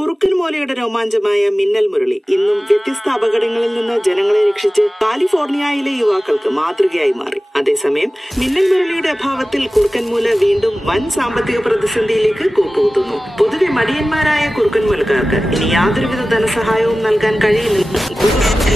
കുറുക്കൻ മോലയുടെ രോമാഞ്ചമായ മിന്നൽ മുരളി ഇന്നും വ്യത്യസ്ത അപകടങ്ങളിൽ നിന്ന് ജനങ്ങളെ രക്ഷിച്ച് കാലിഫോർണിയയിലെ യുവാക്കൾക്ക് മാതൃകയായി മാറി. അതേസമയം മിന്നൽ മുരളിയുടെ അഭാവത്തിൽ കുറുക്കൻ മൂല വീണ്ടും വൻ സാമ്പത്തിക പ്രതിസന്ധിയിലേക്ക് കൂപ്പുകുത്തുന്നു. പൊതുവെ മടിയന്മാരായ കുറുക്കൻ മൂലക്കാർക്ക് ഇനി യാതൊരുവിധ ധനസഹായവും നൽകാൻ കഴിയില്ലെന്ന്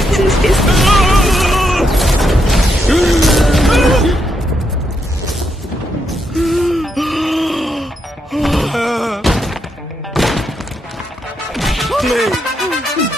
Me.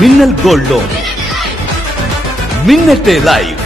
മിന്നൽ ഗോൾഡ് ലോൺ മിന്നട്ടെ ലൈഫ്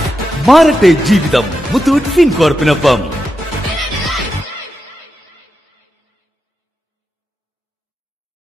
മാറട്ടെ ജീവിതം. മുത്തൂറ്റ് ഫിൻകോർപ്പിനൊപ്പം